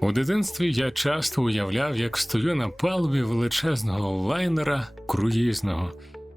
У дитинстві я часто уявляв, як стою на палубі величезного лайнера круїзного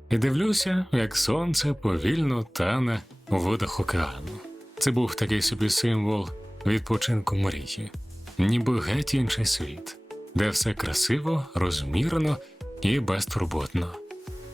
і дивлюся, як сонце повільно тане у водах океану. Це був такий собі символ відпочинку мрії, ніби геть інший світ, де все красиво, розмірено і безтурботно.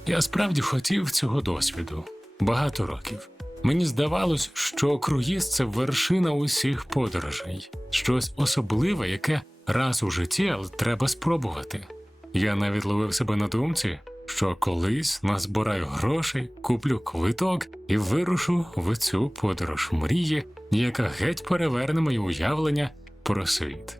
Я справді хотів цього досвіду багато років. Мені здавалось, що круїз це вершина усіх подорожей, щось особливе, яке раз у житті, але треба спробувати. Я навіть ловив себе на думці, що колись назбираю грошей, куплю квиток і вирушу в цю подорож мрії, яка геть переверне моє уявлення про світ.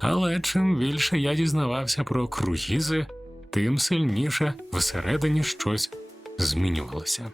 Але чим більше я дізнавався про круїзи, тим сильніше всередині щось змінювалося.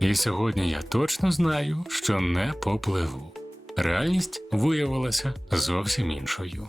І сьогодні я точно знаю, що не попливу. Реальність виявилася зовсім іншою.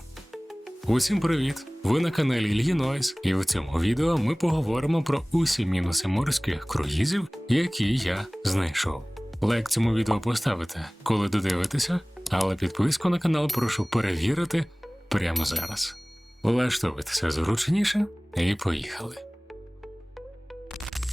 Усім привіт! Ви на каналі Ільї Нойс, і в цьому відео ми поговоримо про усі мінуси морських круїзів, які я знайшов. Лайк цьому відео поставите, коли додивитеся, але підписку на канал прошу перевірити прямо зараз. Влаштовуйтеся зручніше і поїхали.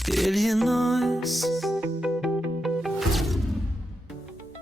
Иллинойс,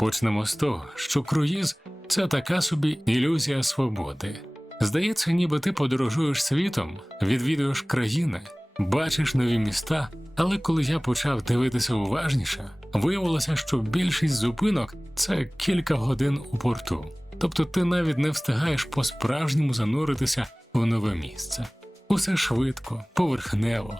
Почнемо з того, що круїз це така собі ілюзія свободи. Здається, ніби ти подорожуєш світом, відвідуєш країни, бачиш нові міста. Але коли я почав дивитися уважніше, виявилося, що більшість зупинок це кілька годин у порту. Тобто ти навіть не встигаєш по-справжньому зануритися в нове місце. Усе швидко, поверхнево,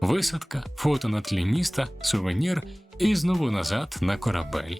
висадка, фото на тлі міста, сувенір і знову назад на корабель.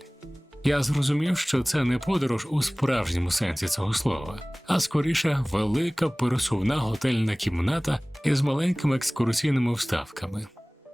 Я зрозумів, що це не подорож у справжньому сенсі цього слова, а скоріше велика пересувна готельна кімната із маленькими екскурсійними вставками.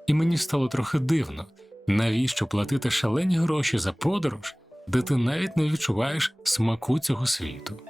І мені стало трохи дивно, навіщо платити шалені гроші за подорож, де ти навіть не відчуваєш смаку цього світу.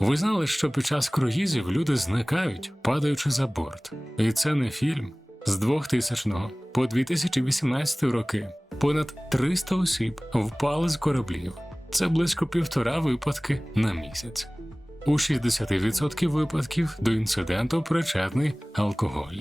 Ви знали, що під час круїзів люди зникають, падаючи за борт. І це не фільм. З 2000 по 2018 роки понад 300 осіб впали з кораблів. Це близько півтора випадки на місяць. У 60% випадків до інциденту причетний алкоголь.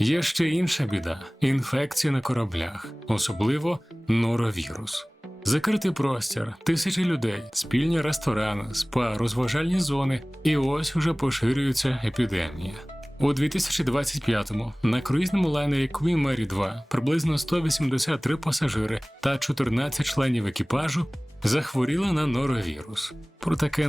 Є ще інша біда інфекції на кораблях, особливо норовірус. Закритий простір, тисячі людей, спільні ресторани, спа, розважальні зони, і ось уже поширюється епідемія. У 2025-му на круїзному лайнері Queen Mary 2 приблизно 183 пасажири та 14 членів екіпажу захворіли на норовірус. Про таке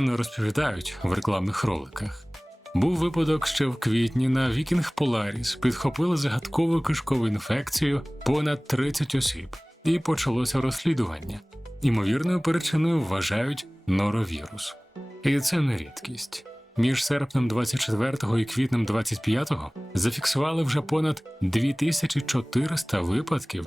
не розповідають в рекламних роликах. Був випадок ще в квітні на Viking Polaris підхопили загадкову кишкову інфекцію понад 30 осіб, і почалося розслідування. Імовірною причиною вважають норовірус. І це не рідкість. Між серпнем 24 і квітнем 25 зафіксували вже понад 2400 випадків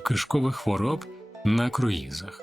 кишкових хвороб на круїзах.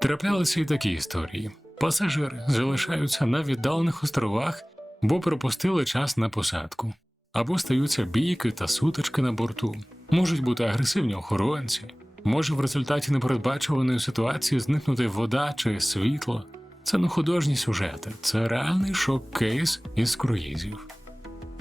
Траплялися й такі історії: пасажири залишаються на віддалених островах, бо пропустили час на посадку, або стаються бійки та сутички на борту. Можуть бути агресивні охоронці, може в результаті непередбачуваної ситуації зникнути вода чи світло. Це не художні сюжети, це реальний шок-кейс із круїзів.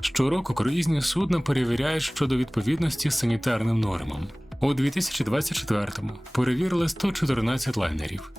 Щороку круїзні судна перевіряють щодо відповідності санітарним нормам. У 2024-му перевірили 114 лайнерів.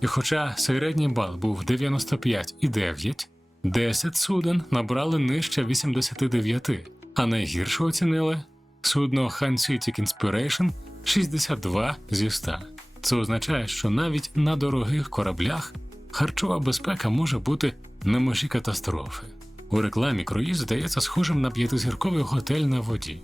І хоча середній бал був 95,9, 10 суден набрали нижче 89, а найгірше оцінили судно Hanseatic Inspiration 62 зі 100. Це означає, що навіть на дорогих кораблях харчова безпека може бути на межі катастрофи. У рекламі круїз здається схожим на п'ятизірковий готель на воді,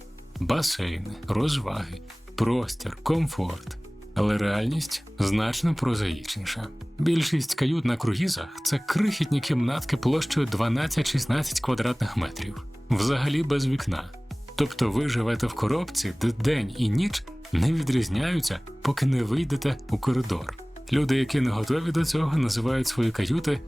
басейни, розваги, простір, комфорт. Але реальність значно прозаїчніша. Більшість кают на круїзах це крихітні кімнатки площею 12-16 квадратних метрів, взагалі без вікна. Тобто ви живете в коробці, де день і ніч не відрізняються, поки не вийдете у коридор. Люди, які не готові до цього, називають свої каюти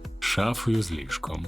шафою з ліжком.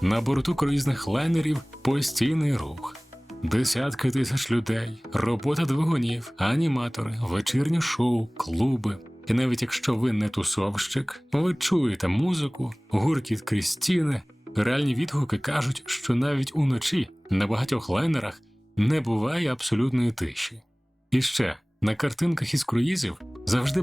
На борту круїзних лайнерів постійний рух. Десятки тисяч людей, робота двигунів, аніматори, вечірні шоу, клуби. І навіть якщо ви не тусовщик, ви чуєте музику, гуркіт крізь стіни, Реальні відгуки кажуть, що навіть уночі на багатьох лайнерах не буває абсолютної тиші. І ще на картинках із круїзів завжди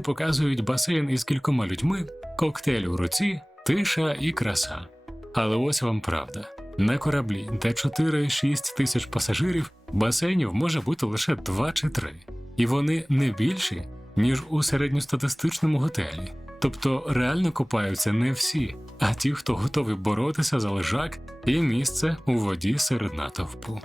показують басейн із кількома людьми, коктейль у руці, тиша і краса. Але ось вам правда: на кораблі, де 4-6 тисяч пасажирів, басейнів може бути лише 2 чи 3, і вони не більші, ніж у середньостатистичному готелі. Тобто реально купаються не всі, а ті, хто готовий боротися за лежак і місце у воді серед натовпу.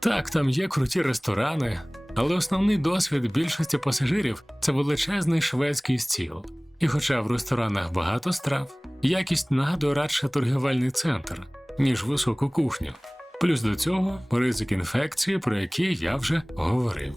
Так, там є круті ресторани, але основний досвід більшості пасажирів це величезний шведський стіл. І хоча в ресторанах багато страв, якість нагадує радше торгівельний центр, ніж високу кухню. Плюс до цього ризик інфекції, про який я вже говорив.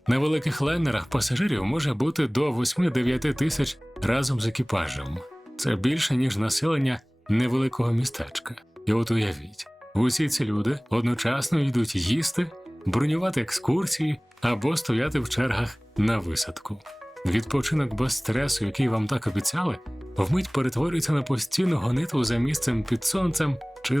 На великих лайнерах пасажирів може бути до 8-9 тисяч разом з екіпажем. Це більше, ніж населення невеликого містечка. І от уявіть, усі ці люди одночасно йдуть їсти, бронювати екскурсії або стояти в чергах на висадку. Відпочинок без стресу, який вам так обіцяли, вмить перетворюється на постійну гонитву за місцем під сонцем чи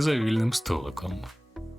за вільним столиком.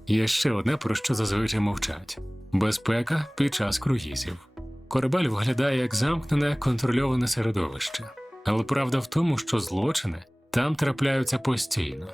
Є ще одне, про що зазвичай мовчать безпека під час круїзів. Корабель виглядає як замкнене контрольоване середовище, але правда в тому, що злочини там трапляються постійно.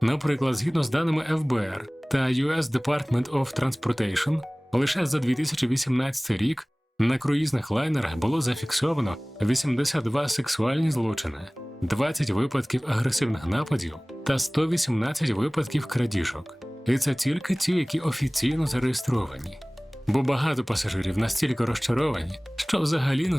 Наприклад, згідно з даними ФБР та US Department of Transportation, лише за 2018 рік на круїзних лайнерах було зафіксовано 82 сексуальні злочини, 20 випадків агресивних нападів та 118 випадків крадіжок. І це тільки ті, які офіційно зареєстровані. Бо багато пасажирів настільки розчаровані, що взагалі не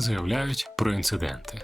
заявляють про інциденти.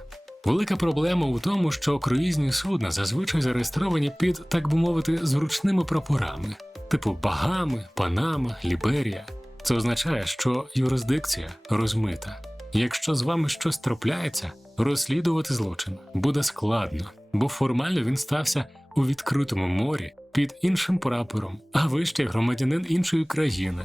Велика проблема у тому, що круїзні судна зазвичай зареєстровані під, так би мовити, зручними прапорами, типу Багами, Панама, Ліберія. Це означає, що юрисдикція розмита. Якщо з вами щось трапляється, розслідувати злочин буде складно, бо формально він стався у відкритому морі під іншим прапором, а ви ще громадянин іншої країни.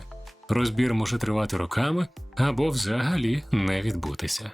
Розбір може тривати роками або взагалі не відбутися.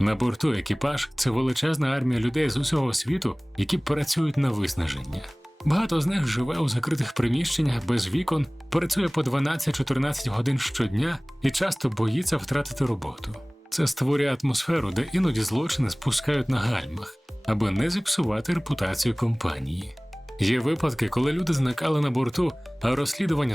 На борту екіпаж це величезна армія людей з усього світу, які працюють на виснаження. Багато з них живе у закритих приміщеннях без вікон, працює по 12-14 годин щодня і часто боїться втратити роботу. Це створює атмосферу, де іноді злочини спускають на гальмах, аби не зіпсувати репутацію компанії. Є випадки, коли люди зникали на борту, а розслідування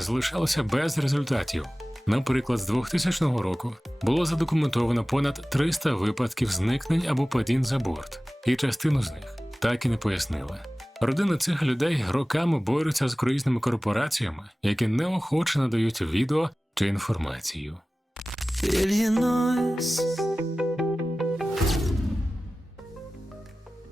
залишалося без результатів. Наприклад, з 2000 року було задокументовано понад 300 випадків зникнень або падінь за борт, і частину з них так і не пояснили. Родини цих людей роками борються з круїзними корпораціями, які неохоче надають відео чи інформацію.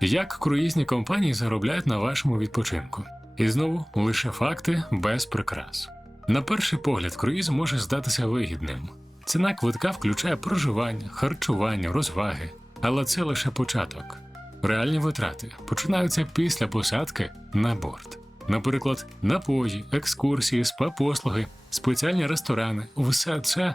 Як круїзні компанії заробляють на вашому відпочинку? І знову лише факти без прикрас. На перший погляд, круїз може здатися вигідним. Ціна квитка включає проживання, харчування, розваги, але це лише початок. Реальні витрати починаються після посадки на борт. Наприклад, напої, екскурсії, спа-послуги, спеціальні ресторани все це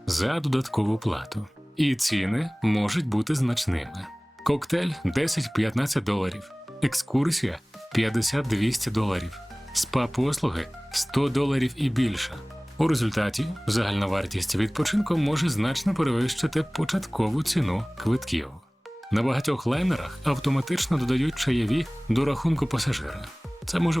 за додаткову плату. І ціни можуть бути значними. Коктейль 10-15 доларів, екскурсія 50-200 доларів, спа-послуги 100 доларів і більше. У результаті загальна вартість відпочинку може значно перевищити початкову ціну квитків. На багатьох лайнерах автоматично додають чаєві до рахунку пасажира. Це може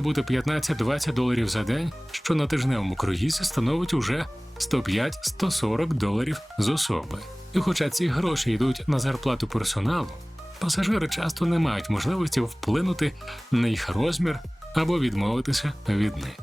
бути 15-20 доларів за день, що на тижневому круїзі становить уже 105-140 доларів з особи. І хоча ці гроші йдуть на зарплату персоналу, пасажири часто не мають можливості вплинути на їх розмір або відмовитися від них.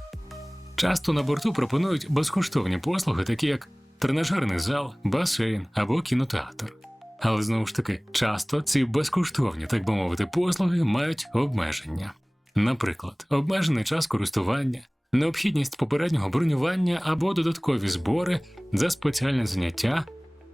Часто на борту пропонують безкоштовні послуги, такі як тренажерний зал, басейн або кінотеатр. Але знову ж таки, часто ці безкоштовні, так би мовити, послуги мають обмеження. Наприклад, обмежений час користування, необхідність попереднього бронювання або додаткові збори за спеціальне заняття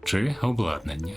чи обладнання.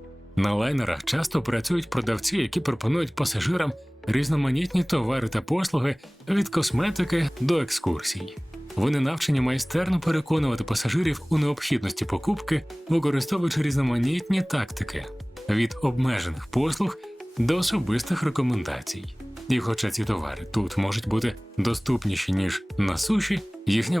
На лайнерах часто працюють продавці, які пропонують пасажирам різноманітні товари та послуги від косметики до екскурсій. Вони навчені майстерно переконувати пасажирів у необхідності покупки, використовуючи різноманітні тактики від обмежених послуг до особистих рекомендацій. І хоча ці товари тут можуть бути доступніші, ніж на суші, їхня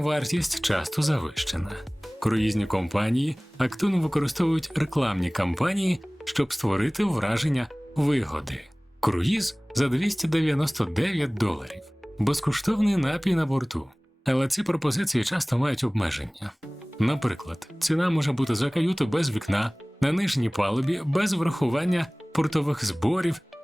вартість часто завищена. Круїзні компанії активно використовують рекламні кампанії, щоб створити враження вигоди. Круїз за 299 доларів, безкоштовний напій на борту. Але ці пропозиції часто мають обмеження. Наприклад, ціна може бути за каюту без вікна, на нижній палубі без врахування портових зборів,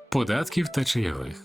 податків та чайових.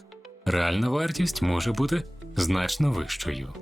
Реальна вартість може бути значно вищою.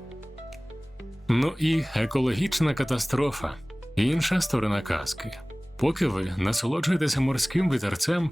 Ну і екологічна катастрофа інша сторона казки. Поки ви насолоджуєтеся морським вітерцем,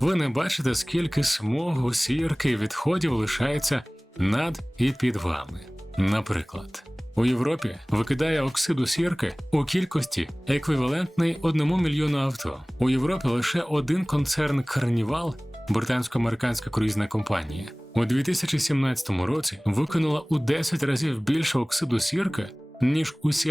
ви не бачите, скільки смогу, сірки і відходів лишається над і під вами. Наприклад, у Європі викидає оксиду сірки у кількості еквівалентний одному мільйону авто. У Європі лише один концерн Карнівал, британсько-американська круїзна компанія, у 2017 році викинула у 10 разів більше оксиду сірки, ніж усі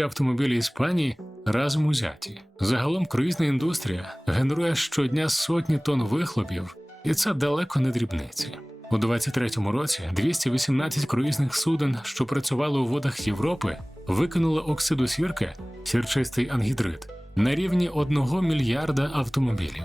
автомобілі Іспанії разом узяті. Загалом круїзна індустрія генерує щодня сотні тонн вихлопів, і це далеко не дрібниці. У 23-му році 218 круїзних суден, що працювали у водах Європи, викинули оксиду сірки, сірчистий ангідрид, на рівні 1 мільярда автомобілів.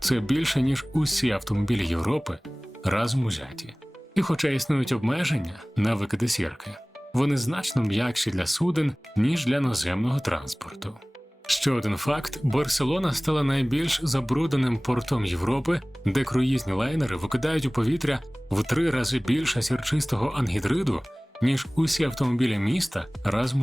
Це більше ніж усі автомобілі Європи разом узяті. І хоча існують обмеження на викиди сірки, вони значно м'якші для суден, ніж для наземного транспорту. Ще один факт: Барселона стала найбільш забрудненим портом Європи, де круїзні лайнери викидають у повітря в три рази більше сірчистого ангідриду, ніж усі автомобілі міста разом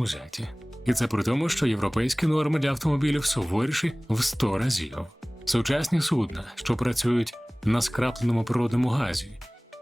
узяті. І це при тому, що європейські норми для автомобілів суворіші в 100 разів. Сучасні судна, що працюють на скрапленому природному газі,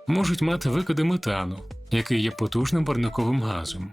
можуть мати викиди метану, який є потужним парниковим газом.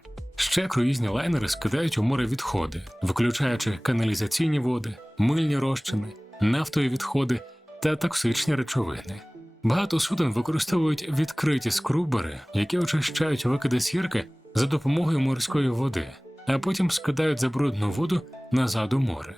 Ще круїзні лайнери скидають у море відходи, включаючи каналізаційні води, мильні розчини, нафтові відходи та токсичні речовини. Багато суден використовують відкриті скрубери, які очищають викиди сірки за допомогою морської води, а потім скидають забруднену воду назад у море.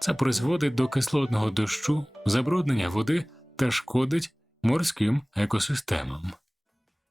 Це призводить до кислотного дощу, забруднення води та шкодить морським екосистемам.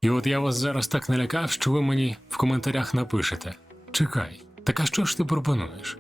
І от я вас зараз так налякав, що ви мені в коментарях напишете: Чекай, так а що ж ти пропонуєш?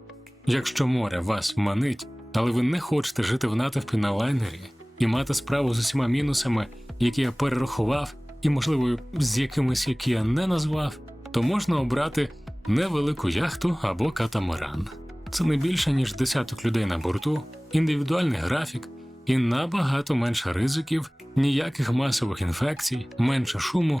Якщо море вас манить, але ви не хочете жити в натовпі на лайнері і мати справу з усіма мінусами, які я перерахував, і, можливо, з якимись, які я не назвав, то можна обрати невелику яхту або катамаран. Це не більше, ніж десяток людей на борту, індивідуальний графік і набагато менше ризиків, ніяких масових інфекцій, менше шуму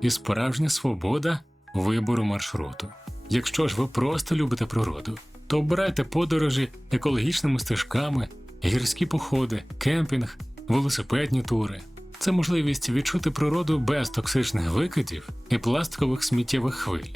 і справжня свобода вибору маршруту. Якщо ж ви просто любите природу, то обирайте подорожі екологічними стежками, гірські походи, кемпінг, велосипедні тури. Це можливість відчути природу без токсичних викидів і пластикових сміттєвих хвиль.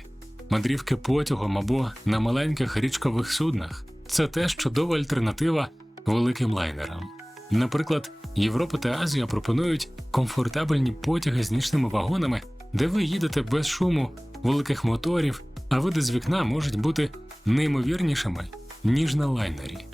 Мандрівки потягом або на маленьких річкових суднах це теж чудова альтернатива великим лайнерам. Наприклад, Європа та Азія пропонують комфортабельні потяги з нічними вагонами, де ви їдете без шуму великих моторів, а види з вікна можуть бути неймовірнішими, ніж на лайнері.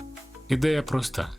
Ідея проста: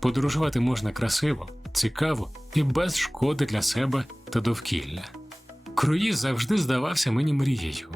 подорожувати можна красиво, цікаво і без шкоди для себе та довкілля. Круїз завжди здавався мені мрією: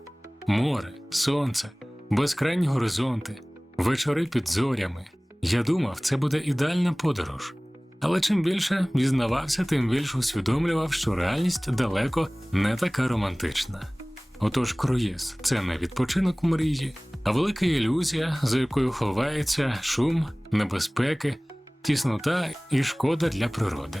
море, сонце, безкрайні горизонти, вечори під зорями. Я думав, це буде ідеальна подорож. Але чим більше дізнавався, тим більше усвідомлював, що реальність далеко не така романтична. Отож, круїз це не відпочинок мрії, а велика ілюзія, за якою ховається шум, небезпеки, тіснота і шкода для природи.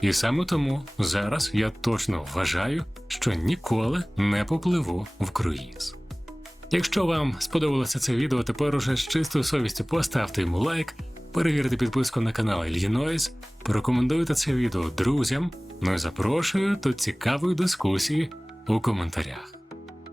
І саме тому зараз я точно вважаю, що ніколи не попливу в круїз. Якщо вам сподобалося це відео, тепер уже з чистою совістю поставте йому лайк, перевірте підписку на канал Ільїнойс, порекомендуйте це відео друзям, ну і запрошую до цікавої дискусії у коментарях.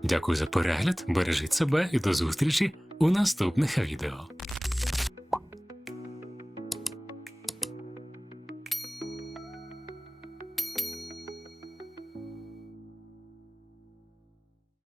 Дякую за перегляд, бережіть себе і до зустрічі у наступних відео.